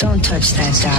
Don't touch that dial.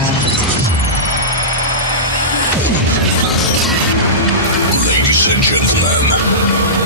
Ladies and gentlemen,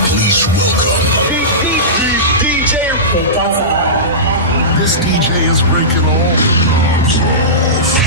please welcome DJ This DJ is breaking all the knobs off.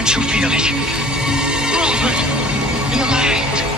Can't you feel it? Movement in the mind.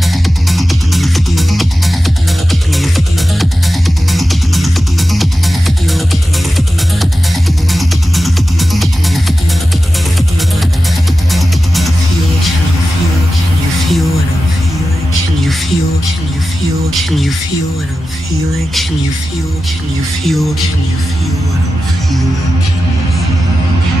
Can you feel? Can you feel? Can you feel what I'm feeling? Can you feel?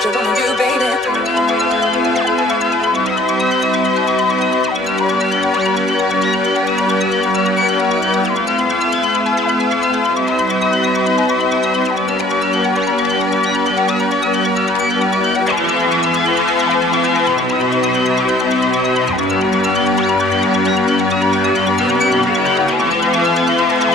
就当明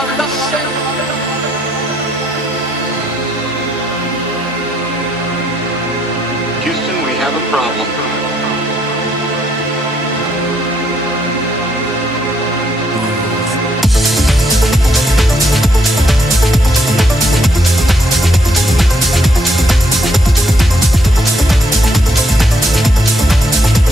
합니다.